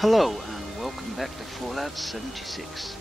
Hello and welcome back to Fallout 76.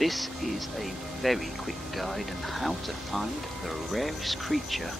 This is a very quick guide on how to find the rarest creature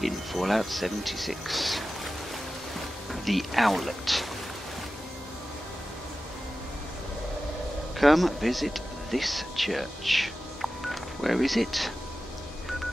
in Fallout 76. The Owlet. Come visit this church. Where is it?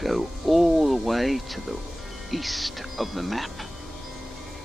Go all the way to the east of the map.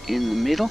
In the middle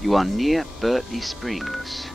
You are near Berkeley Springs.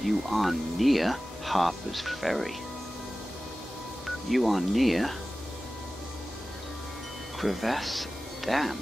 You are near Harper's Ferry. You are near Crevasse Dam.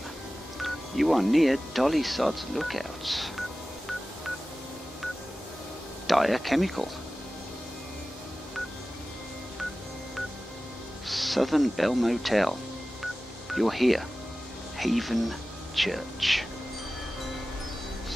You are near Dolly Sods Lookouts. Dyer Chemical. Southern Belle Motel. You're here. Haven Church.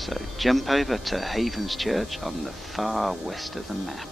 So jump over to Havens Church on the far west of the map.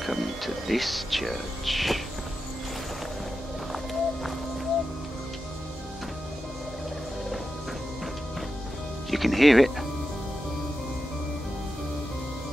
Come to this church. You can hear it.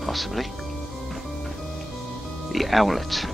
Possibly. The owlet.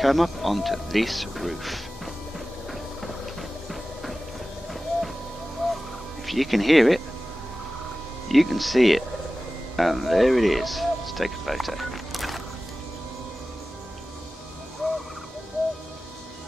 Come up onto this roof. You can hear it, you can see it. And there it is. Let's take a photo.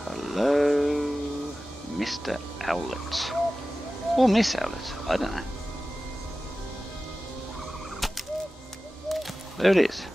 Hello, Mr. Owlet. Or Miss Owlet, I don't know. There it is.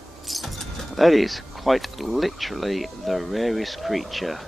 That is quite literally the rarest creature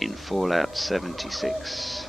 in Fallout 76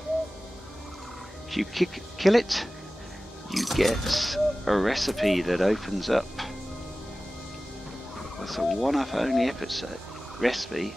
you kick, kill it, you get a recipe that opens up. That's a one-off only episode recipe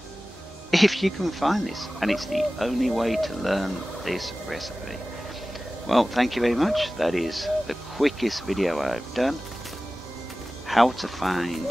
if you can find this and it's the only way to learn this recipe. Well thank you very much that is the quickest video I've done how to find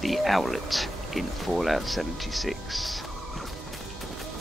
the owlet in Fallout 76.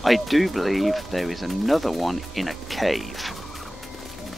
I do believe there is another one in a cave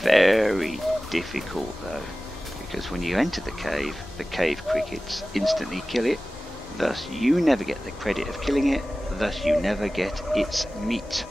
very difficult though, because when you enter the cave, the cave crickets instantly kill it, thus you never get the credit of killing it, thus you never get its meat.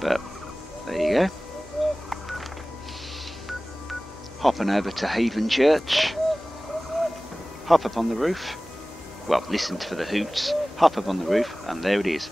But, there you go. Hopping over to Haven Church. Hop up on the roof. Well, listen for the hoots. Hop up on the roof, and there it is.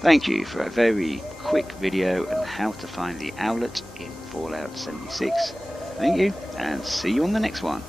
Thank you for a very quick video on how to find the owlet in Fallout 76. Thank you, and see you on the next one.